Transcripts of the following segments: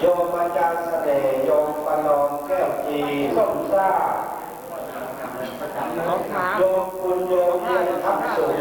โยมอาจารย์เสน่ห์โยมปนอมแก้วจีส้มซ่าโยมคุณโยมเรียนทับสูง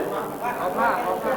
เอาผ้าเอาผ้า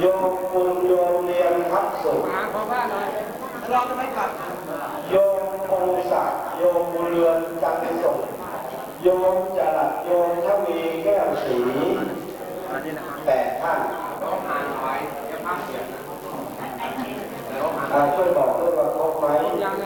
โยมคุณโยมเรียนทับสูงขเอาผ้าหน่อยรอทำไมกลับโยมพงศักดิ์โยมเรือนจันทร์ส่งโยมจรัสโยมทวีแก้วสีแปดท่าน เ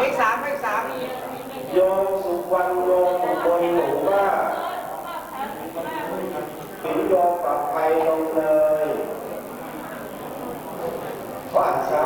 ลขสามเลขสามโยมสุวรรณโยมบลหนูว่าถึงโยมปรับภัยลงเลยฝ่าซ้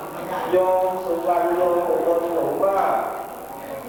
ำโยมสุวรรณโยมบลหนูว่า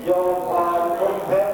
โยมพรพุทธเพชร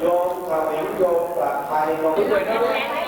โยมสมิงโยมปรับภัยลงนี่ดีก็ยั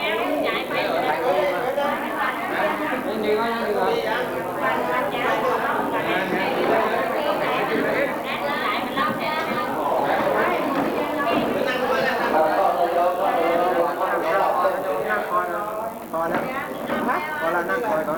พอแล้วนั่งคอยก่อ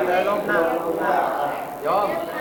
นเลยลงนั่งยอมเอาแปดแล้ว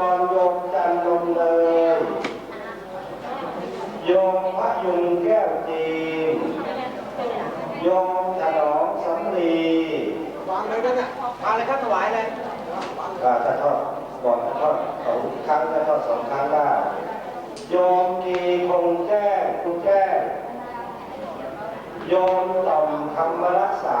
ธรรมรักษา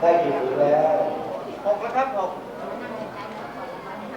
ได้กี่ผืนแล้วหกแล้วครับหก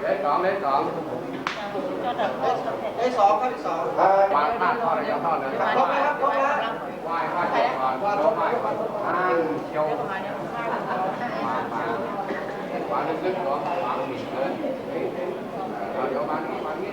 เล็กสองเล็กสองเลขสองครับอีกสองห้าวางผ้าทอดอะไรทอดนะครบแล้วครับครบแล้วไหว้ไหว้ก่อนไหว้ไหว้ก่อนอ่านเชียว วางวางวางลึกๆก่อนวางหนีเลยเดี๋ยววางนี่วางนี่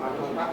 วางตรงครับ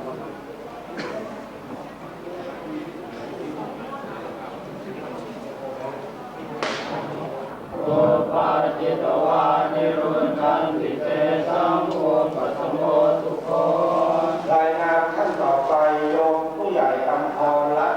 รายนามท่านต่อไปโยมผู้ใหญ่อำพรละ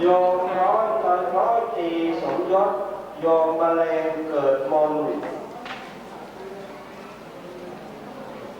โยมร้อยร้อยร้อยตีสมยศโยมมะเร็งเกิดมน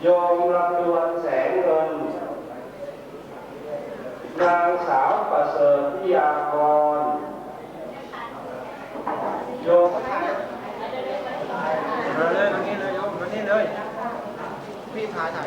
โยม ลำดวนแสงเงิน นางสาวประเสริฐวิยากร โยมมาเลยมานี่เลยโยมมานี่เลย พี่ถ่ายถ่าย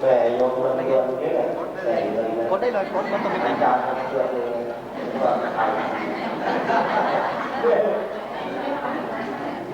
แม่โยมลำดวนเนี่ยแสงเงินนะกดได้เลยกดกดตรงนี้อาจารย์เชื่อเลยว่าใคร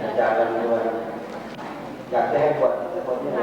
อาจารย์ลำดวน อยากจะให้กดกดที่ไหน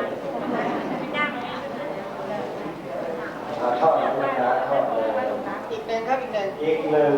เอาทอดนะครับทอดเลยอีกหนึ่งครับอีกหนึ่งอีกหนึ่ง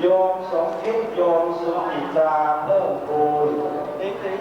โยมสมคิดโยมสุจิตราเพิ่มพูนอีกหนึ่ง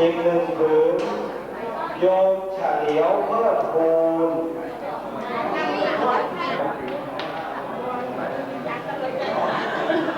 อีกหนึ่งผืนโยมเฉลียวเพื่อคูณ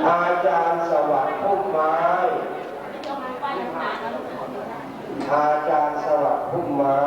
อาจารย์สวัสดิ์พุ่มไม้ อาจารย์สวัสดิ์พุ่มไม้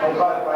Vai, vai.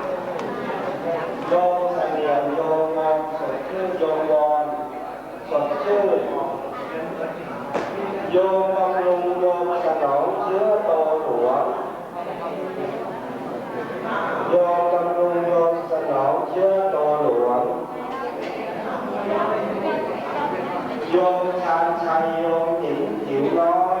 ยมชันชัยโยมหญิงจิ๋วน้อย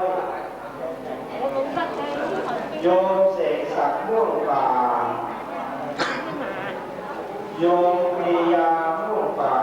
โยมเสกศักดิ์ม่วงป่า โยมปรียาม่วงป่า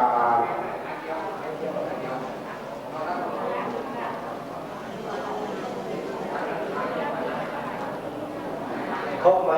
ครบไหม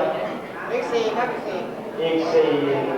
เลขสี่ครับเลขสี่อีกสี่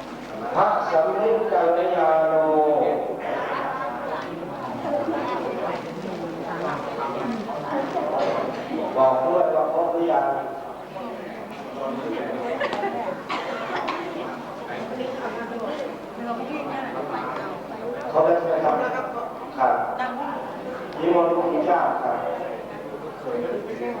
Thank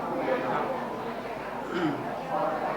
you.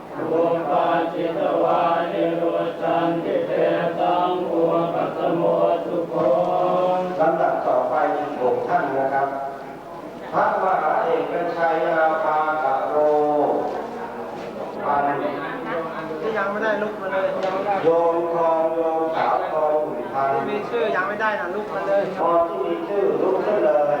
น่ลูกมาเลยพอที่มีชื่อลูกขึ้นเลย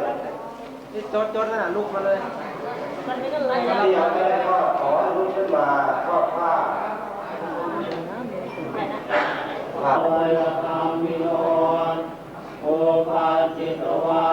นี่จดจดขนาดลูกมาเลยมันไม่กันไรแล้วที่ยังไม่ได้ก็ขอลุกขึ้นมาก็ผ้าภาเลยธรรมิโนโอภาจิตวา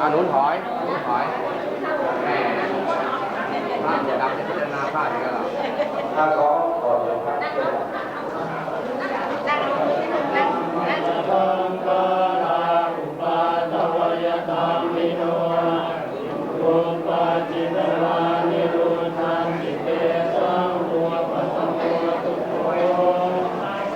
อานุนถอยหนุนถอยแหมภาพจะดำจะพิจารณาภาพอย่างไรล่ะถ้าร้องก่อนเลยครับ